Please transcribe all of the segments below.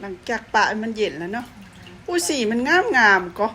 หลังจากปะมันเย็นแล้วเนาะอู้สีมันงามงามๆก็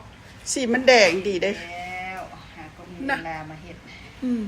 สีมันแดงดีเด้แล้วหาก็มีเวน่ะลามาเฮ็ดอืม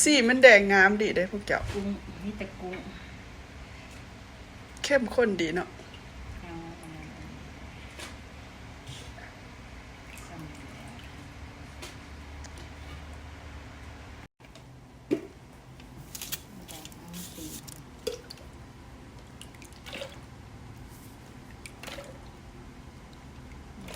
สีมันแดงงามดีเด้พวกเจ้ากุ้งมีแต่กุ้งเข้มข้นดีเนาะ เอาอันนั้นซ้ำแล้วเอาสี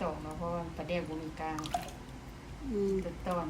ตอกมา เพราะว่าประเดี๋ยวบุมีกลางอืมต้นตอน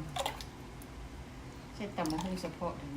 ใช้ตำมะฮุ่งเฉพาะเลย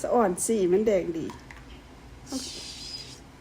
สะอ่อนสีมันแดงดี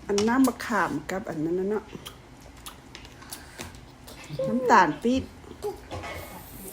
อันน้ำมะขามกับอันนั้นนะเนาะน้ำตาลปี๊บ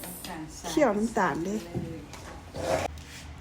น้ำตาลทรายเคี่ยวน้ำตาลเด้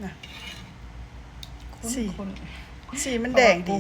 นะสีคุณสีมันแดงดี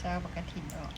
ซาปกติออก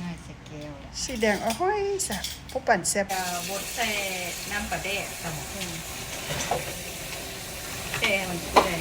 สีง่ายใส่แก้วแล้วสีแดงอ้อยสับพวกปั่นแซ่บบดใส่น้ำปลาแดกตำมะฮุ่งแช่มันเปื่อย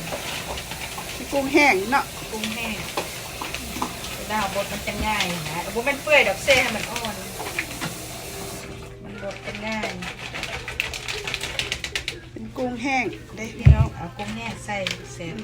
กุ้งแห้งเนาะกุ้งแห้งดาวบดมันจะง่ายนะบุเป็นเปื่อยดอกเซ่ให้มันอ่อน มันบดจะง่าย เป็นกุ้งแห้งเด้พี่พี่น้น้อองงเอากุ้งแห้งใส่เสร็จ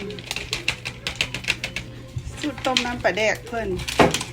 สูตรต้มน้ำปลาแดกเพิ่น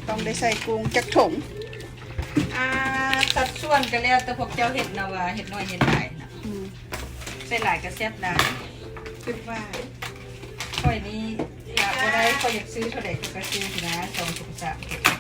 ต้องได้ใส่กุ้งจักถงอ่าสัดส่วนกันแล้วแต่พวกเจ้าเห็ดนะว่าเห็ดน้อยเห็ดหลายนะอืมใส่หลายก็แซ่บหลายคิดว่าค่อยนี้อยากบ่ได้ค่อยอยากซื้อเท่าไหร่ก็ซื้อสินะสองสุกสาม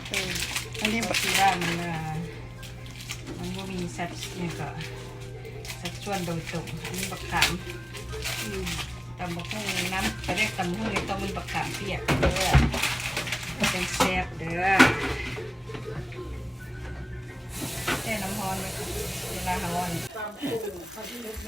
เอออันนี้เพราะที่ว่ามันอ่ามันบ่มีสัดเนี่ยก็สัดส่วนโดยตรงอันนี้บักขามอืมตำบักหุ่งน้ำเขาเรียกตำบักหุ่งเลยต้องมีบักขามเปียกเด้อเป็น แซ่บเด้อแช่น้ำร้อนไว้ก่อนเวลาร้อน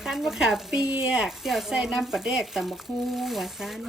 ท่านมะขามเปียกเดี๋ยวใส่น้ำปลาแดกตำบักหุ่งว่าซัน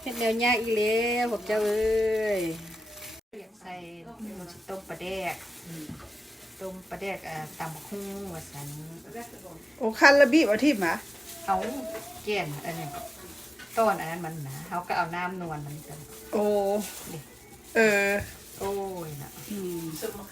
เฮ็ดแนวยากอีแล้วพวกเจ้าเอ้ยอยากใส่มันสิต้มปลาแดกต้มปลาแดกอ่าตำบักหุ่งว่าซันโอ้คันละบีบเอาที่หมาเอาแก่นอันนี้ ต้นอันนั้นมันนะเขาก็เอาน้ำนวลมันกันโอ้เออ โอ้ยนะอืม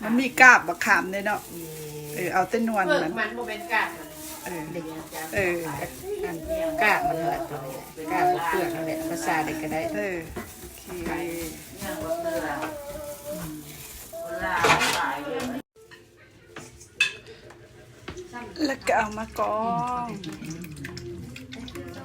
มันมีกาบมะขามเลยเนาะเอเออเอาแต่นวลเปลือมักนมันโมเป็นกาดมันเออเด็กเออ อันกาบมันเหลือตัวนี้กาบเปลือกนั่นแหละภาษาเด็กก็ได้เออโอเคย่างบนเรือเวลาตายเลยแล้วก็เอามากรอง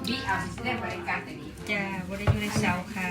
บีเอาสิได้บริการแต่นี้จ้าบ่ได้อยู่ในเสาค่ะ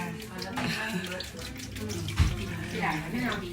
ที่หลังไม่เอาบี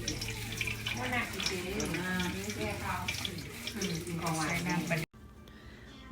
ว่าหนักจริงๆอ่าไม่แก้เขาของหวานน้ำปลา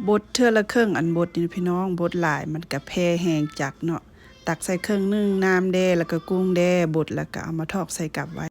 บดเทื่อละเครื่องอันบดนี่พี่น้องบดหลายมันก็แพ่แหงจักเนาะตักใส่เครื่องนึ่งน้ำแดแล้วก็กุ้งแดบดแล้วก็เอามาทอกใส่กับไว้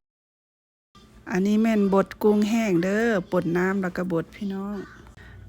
อันนี้แม่นบดกุ้งแห้งเด้อปดน้ำแล้วก็บดพี่น้อง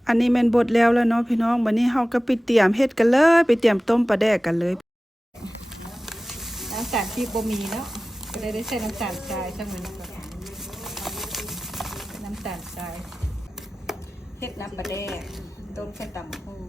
อันนี้แม่นบดแล้วแล้วเนาะพี่น้องวันนี้เฮาก็ไปเตรียมเฮ็ดกันเลย ไปเตรียมต้มปลาแดกกันเลยน้ำตาลปี๊บบ่มีเนาะก็เลยได้ใส่น้ำตาลทรายทั้งมันก่อนน้ำตาลทรายเฮ็ดน้ำปลาแดกต้มใส่ตำบักหุ่ง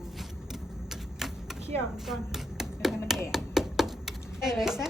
เคี่ยวก่อนแล้วให้มันแดกได้เลยซะ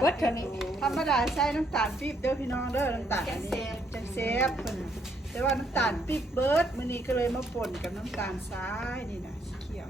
เบิดเท่านี้ธรรมดาใช้น้ำตาลปี๊บเด้อพี่น้องเด้อน้ำตาลอันนี้จังแซ่บเพิ่นน่ะ แต่ว่าน้ำตาลปี๊บเบิดมื้อนี้ก็เลยมาป่นกับน้ำตาลทรายนี่นะเคี่ยว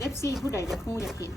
เอฟซีผู้ใดจะฮู้อยากกิน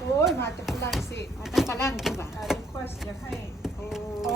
โอ้ยมาจากฝรั่งเศสเอาตั้งตะล่างจังหวะอ่าเดี๋ยวค่อยอยากให้โอ้โอ้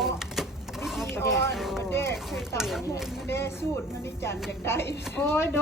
วิธีอ่อนมาเด้เคยตักน้ำหุ่นมาเด้สูตรมันนี่จันอยากได้ โอ้ยโด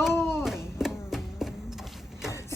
ย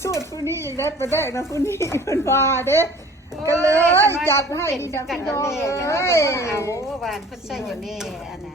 สูตรผู้นี้อยากได้ไปได้นะผู้นี้เพิ่นว่าเด้ ก็เลยจัดให้ดีจังกันพี่นั่น้นองแหละเอยังไง้ยเอาหวานเพิ่นใส่อยู่แน่อันนะ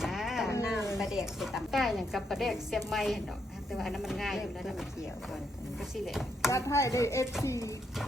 น้ำปลาแดกใส่ตำใต้อย่างกับปลาแดกเสียบไม้เห็นดอกแต่ว่าอันนั้นมันง่ายอยู่แล้วน้ำเกี่ยวก่อนก็สิแหละจัดให้ได้ FC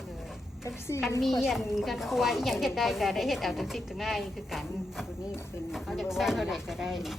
เลย FC คันมีอันกันครัวอีหยังเฮ็ดได้ก็ได้เฮ็ดเอาจังซี่ก็ง่ายคือกันตัวนี้เป็นเอาจากใส่เท่าใดก็ได้นี่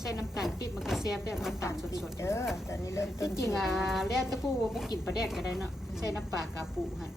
ใส่น้ำตาล ปิ๊บมันก็แซ่บแบบน้ำตาลสดๆเด้อตอนนี้เริ่มต้ที่นจริงอะแล้วแตะผู้ว่าบ่กินปลาแดกก็ได้เนาะใช้น้ำปลากาปูหั่น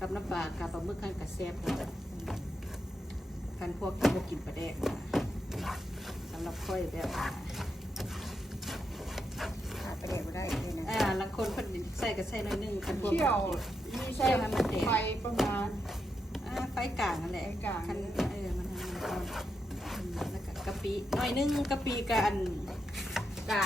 กับน้ำปลากาปลาหมึกหั่นก็แซ่บหั่นคันพวกที่บ่กินปลาแดกสำหรับค่อยแบบขาดประเดี๋ยวได้เลยนะอ่าลังคนเพิ่นใส่ก็ใส่หน่อยนึงคันพวกเที่ยวมีใส่ไฟประมาณอ่าไฟกลางนั่นแหละไฟกลาง คันเออมันทำมัน แล้วก็กะปิหน่อยหนึงกะปิกับอันกา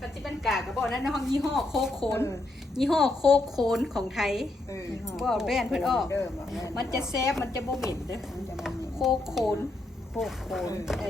ก็สิเป็นกาก็บอกนั่นในห้องยี่ห้อโคกโคนยี่ห้อโคกโคนของไทยเออว่าแบรนด์เพิ่นออกเดิมอะมันจะแซ่บมันจะบ่เหม็นเด้อมันจะมันโคกโคนพวกโคนไอ้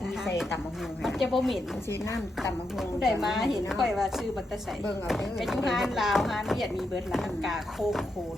ที่ใส่ตำมะฮุงมันจะบ่เหม็นมันสีน้ำตำมะฮุงผู้ใดมาเห็นค่อยว่าชื่อบักตะใสเบิ่งเอาเด้อเป็นยูฮานลาวฮานเวียดมีเบิดละกาโคกโคน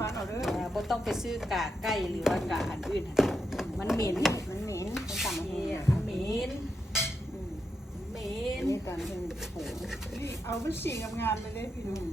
ฟังเอาเด้อเอ่อบ่ต้องไปซื้อกาไก่หรือว่ากาอันอื่นหั่นมันเหม็นมันเหม็นมันตำมะฮุง เนี่ย อะ เหม็น อืม เหม็ อั นี้ตอนที่มันผงนี่เอาไปสีงามๆไปเลยพี่อืนุ่มม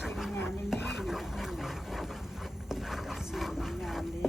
สีงามๆมันนี่สีงามแล้ว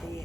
เด้ย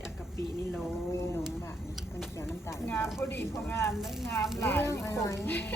จากกะปินี่ลโอ้ยลงบะมันเขียวน้ำตาลงามพอดีพองามแล้วงามหลายมีคม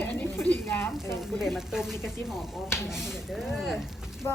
อันนี้พอดีงามเออผู้ใดมาต้มนี่ก็สิหอมออกเด้อ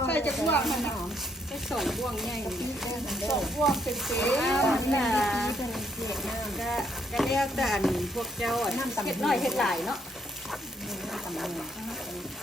ใส่จะบ่วงมันหอมใส่สองบ่วงใหญ่นี่สองบ่วงเป็นเศษอ้าวมันน่ะเป็เกล็ก็แล้วแต่อันพวกเจ้าอะเฮ็ดน้อยเฮ็ดหลายเนาะ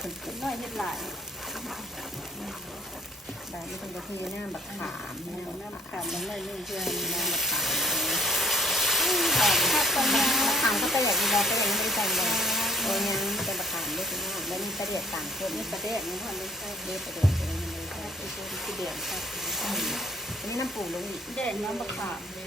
เป็นเฮ็ดน้อยเฮ็ดหลายแบบนี้เป็นกะทิน้ำบักขามน้ำน้ำน้ำขามน้ำน้อยนึงเพื่อให้น้ำบักขามหอมคักปัญญาบักขามก็ไประหยัดดีเราไประหยัดไม่ได้ใจเลย โอ้ยยังเป็นบักามด้วยพี่น้องแล้วมีประเดี๋ยวต่างคนนี่ประเดะนี่พ่อนี่ใส่เด็ดประเดี๋ยวจะได้ไม่ได้ใจคือคนที่เดือดครับอันนี้น้ำปูลงอีกแดงน้ำมะขามเลย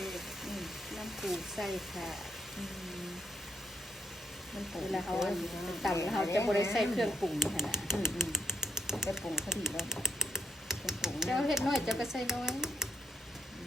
น้ำปูใส่ค่ะน้ำปูเวลาเขาต่ำแล้วเขาจะบริใส่เครื่องปรุงขนาดอืมอืมไปปรุงเขาดีแล้วเจ้าเฮ็ดน้อยจ้าก็ใส่น้อย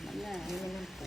มันน่ะนี่น้ำปู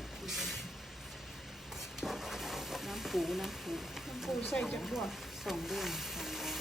น้ำปูน้ำปูน้ำปูใส่จะบ่วงสองเดือนสองเดือน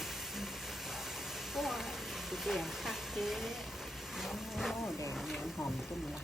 ปูเดือนคักเจ๊โอ้แดงเหมือนหอมขึ้นละ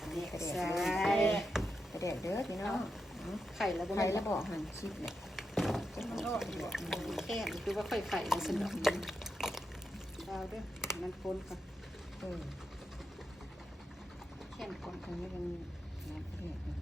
อันนี้กระเดียดใส่กระเดียดเด้อพี่น้องไข่แล้วบ่ใครแม่นระบอกหั่นชิปเนี่ยมันออกดีกว่าแค่คือว่าค่อยไข่แล้วสนอกดาวเด้อมันคนก่อนเออแค่นก่อนอันนี้เป็นน้ำกระเดียดประ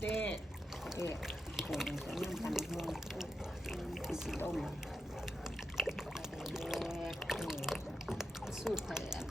เดะกระเดียดปูนจะน้ำตาลห้องสีต้มสูตรไข่อัน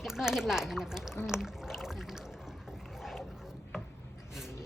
เฮ็ดน้อยเฮ็ดหลายขนาดนั้นอืม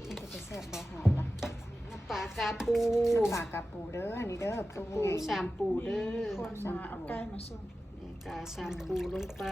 มันจะไปแซ่บบ่หอมละน้ำปลากาปูน้ำปลากระปูเด้ออันนี้เด้อกาปูสามปูเด้อคนมาเอาใกล้มาส่งนี่กาสามปูลงไป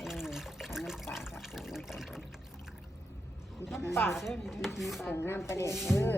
เออทำน้ำปลากระปูลงไปก่อ นน้ำป่าได้ไหมวิธีปรุงน้ำกระเดียดเด้อ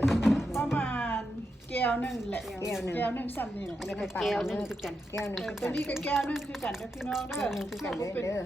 ประมาณแก้วหนึ่งแหละแก้วหนึ่ง แก้วหนึ่งซ้ำนี่แหละอันนี้ไปปลาแก้วหนึงคือกัน แก้วหนึงเออคือตัวนี้ก็กันแก้วหนึงคือกันเด้อพี่น้องเด้อแก้วหนึงคือกันเด้อเป็นเด้อ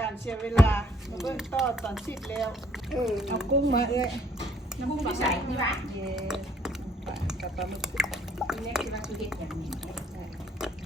การเสียเวลามาเบิ่งต่อตอนสิทธิ์แล้วเออเอากุ้งมาเอ้ยน้ำกุ้งใส่ที่ร้านเย้กับปลาหมึกนี่เล็กที่ว่าคือเห็ดอย่างนี้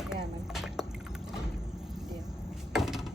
แก้วมันเดี๋ยว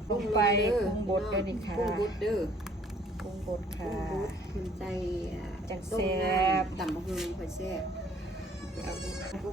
ลงไปกุ้งบดด้วยนี่ค่ะกุ้งบดเด้อ กุ้งบดค่ะ กุ้งบดขึ้นใจอ่าจังต้มแซ่บน้ำตำบักหุ่งค่อยแซ่บ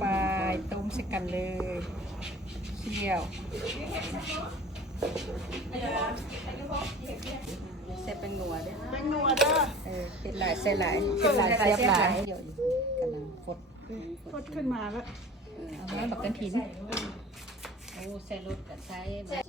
ไปต้มใส่กันเลยเคี่ยวแซ่บเป็นงัวเด้อแป้งนัวเด้อเออเป็นหลายใส่หลายเป็นหลายเสียบหลายเดี๋ยวกำลังฟดพดขึ้นมาแล้วเอาแม่บักกันถินโอ้ใส่รสกับใส่แบบ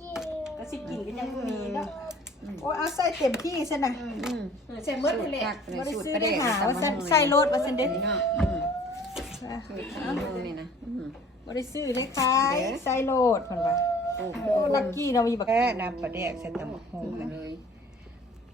ก็สิกินก็ยังบ่มีเนาะเนาะ โอ้ยเอาใส่เต็มที่ซะนะอืมใส่หมดนี่แหละสูตรบ่ได้สูตรซื้อประได้เดี๋ยวหาว่าตำใส่มะม่วงใส่รสว่าซั่นเด้อนี่เนาะอืมสูตรตำมะม่วงนี่นะอืมบ่ได้ซื้อได้ขายเด้อใส่โลดเพิ่นว่าโอ้โหโอ้ลักกี้เรามีบักแค่น้ำปลาแดกใส่ตำบักหุ่งมานะเลย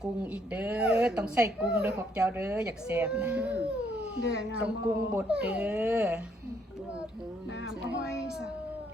กุ้งอีกเด้อต้องใส่กุ้งเด้อพวกเจ้าเด้ออยากแซ่บนะอืมเด้องามต้องกุ้งบดเด้อถึงน้ำอ้อยซะ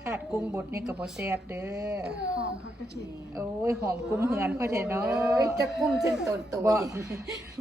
ขาดกุ้งบดนี่ก็บ่แซ่บเด้อ หอมผักกระเทียมโอ้ยหอมกุ้งเหือนค่อยแท้เนาะเอ้ยจะกุ้มเส้นตนตัวบ่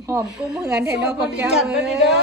หอมกุ้งเหือนแท้เนาะพวกเจ้าจัดเอ้ไปเด้อ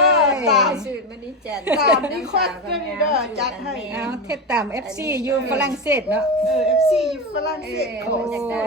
ตามสูตรมันนี้จัดตามนี่ควักด้วยนี่เด้อจัดให้เอาเทศตาม FC อยู่ฝรั่งเศสเนาะเออ FC ฝรั่งเอเศอสโอ้เขาอยากได้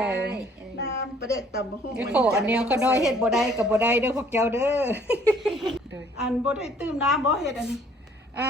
น้ำประเด็ดตำบักหุ่งไอ้โขอันแนวก็น้อยเฮ็ดบ่ได้ก็บ่ได้เด้อพวกเจ้าเด้ออันบ่ได้ตื้มน้ำบ่เฮ็ดอันนี้ อ่า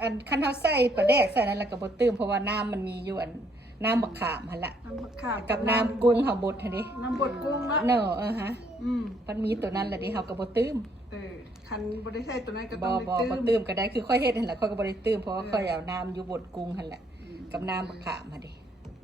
อันคันเฮาใส่ปลาแดกใส่นั่นแล้วก็บ่ตื้มเพราะว่าน้ำมันมีอยู่อันน้ำบักขามหั่นล่ะน้ำมะขามกับน้ำกุ้งเฮาบดหั่นดิน้ำบดกุ้งเนาะเนาะเออฮะอืมมันมีตัวนั้นแหละดิเฮาก็บ่ตื้มเออคันบ่ได้ใช้ตัวนั้นก็บต้อองบอไปบ่ตื้ตื้มมก็ได้คือค่อยเฮ็ดหั่นแหละค่อยก็บ่ได้ตื้มเพราะว่าค่อยเอาน้ำอยู่บดกุ้งหั่นแหละกับน้ำมะขามมาดิ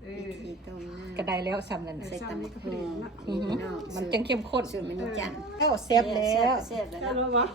เอวิอ ธีต้มน้ำก็ได้แล้วซ้ำนั่นน่ะใส่ตำนี่ก็พอดีเนาะอือหือมันจังเข้มข้นสูตรมันจันเอ้าแซ่บแล้ว แซ่บแล้วได้แล้ววะ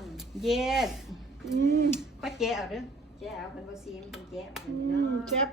เย็ด อืมก็เจ๊เอาเด้อแจ๊เอาเป็นบ่ซีมเป็นแจ๊อืมแซ่บ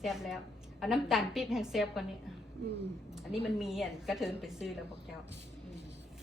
แซ่บแล้ว เอาน้ำตาลปี๊บแห้งแซ่บกว่านี้ อืมอันนี้มันมีอะกระเทินไปซื้อแล้วพวกเจ้า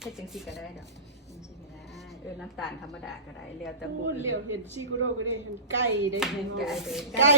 เฮ็ดจังซี่ก็ได้ดอกใช่ไหมล่ะเออน้ำตาลธรรมดาก็ได้แล้วแต่โอ้บุญเหลียวเห็นซิกุโร่ก็ได้เห็นไก่ได้เห็นไก่เลยไก่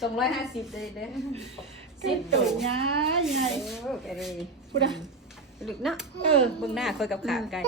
สองร้อยห้าสิบเลยเด้อสิบตัวใหญ่ใหญ่เออไปเลยพูดอะ ลึกเนาะเออเบิ่งหน้าค่อยกับขาไก่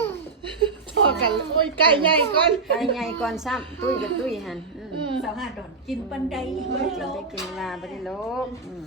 พอกันโอ้ยไก่ใหญ่ก่อนไก่ใหญ่ก่อนซ้ำตุ้ยกับตุ้ยหันอืมอืมสาวห้าดอนกินปันไดไม่ได้โลไปกกินลาไปได้โลกอืม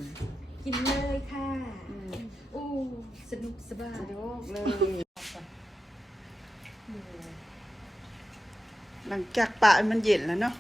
กินเลยค่ะอืมอู้สนุกสบายสะดวกเลยหลังจากปะมันเย็นแล้วเนาะ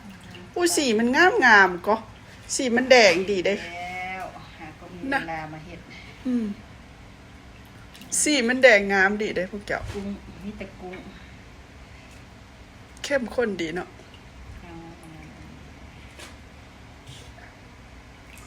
อู้สีมันงามงามๆก็ สีมันแดงดีเด้แล้วหาก็มีเวลามาเฮ็ดอืม สีมันแดงงามดีเด้พวกเจ้ากุ้งมีแต่กุ้งเข้มข้นดีเนาะเอาอันนั้น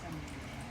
ซ้ำแล้ว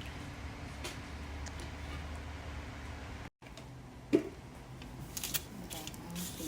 เอาสิ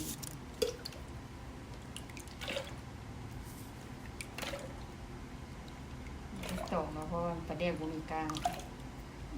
ตกมาเพราะว่าประเดี๋ยวบุญกลาง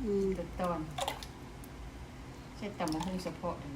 อืมตึกตอน ใช่ตำมะฮุ่งเฉพาะเลย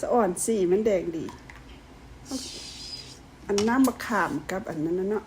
สะอ่อนสีมันแดงดี อันน้ำมะขามกับอันนั้นน่ะเนาะ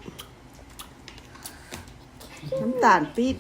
น้ำตาลปี๊บ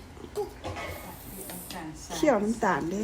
เคี่ยวน้ำตาลดิ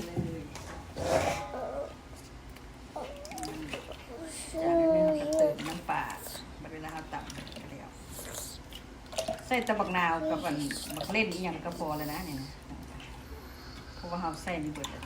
จากนั้นเราก็เติมน้ำปลาเวลาเราตำก็แล้วใส่ตะบักนาวกับอันบักเล่นอีหยังก็พอแล้วนะเนี่ยนะเพราะ ว่าเราใส่ในเบิดเลย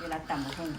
เวลาตำมะฮุ่ง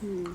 อืม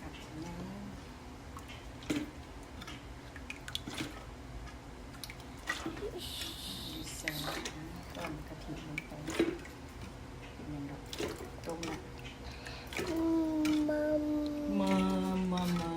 กับนั้นใส่ต้นกะเป็นยังดอกตรงนั้นมามามา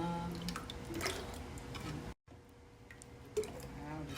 เอาดิ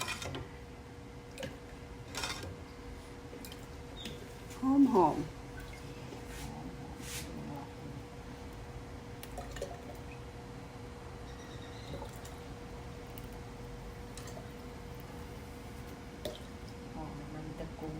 หอมหอม หอมมันตะกุง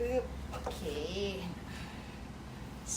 อึบโอเค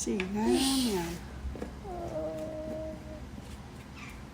สีงามงาม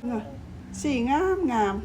เนาะสีงามงาม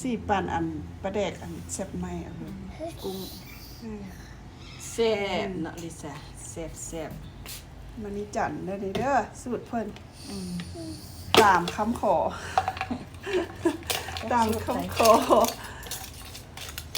สีปานอันประแดกอันแซ่บไหมอะลูกกุ้งเออแซ่บเนาะลิซ่าแซ่บแซ่บมันนี่จันเด้อนี่เด้อสูตรเพิ่นอืมตามคำขอ ตามคำขอ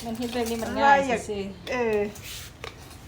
มันเฮ็ดแบบนี้มันอะไรง่ายอยากสิเออ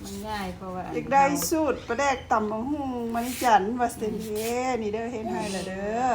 มันง่ายเพราะว่าอยากได้สูตรประแดกตำบักหุ่งมันนี่จันวัสเตนเยนี่เด้อเฮ็ดให้ละเด้อ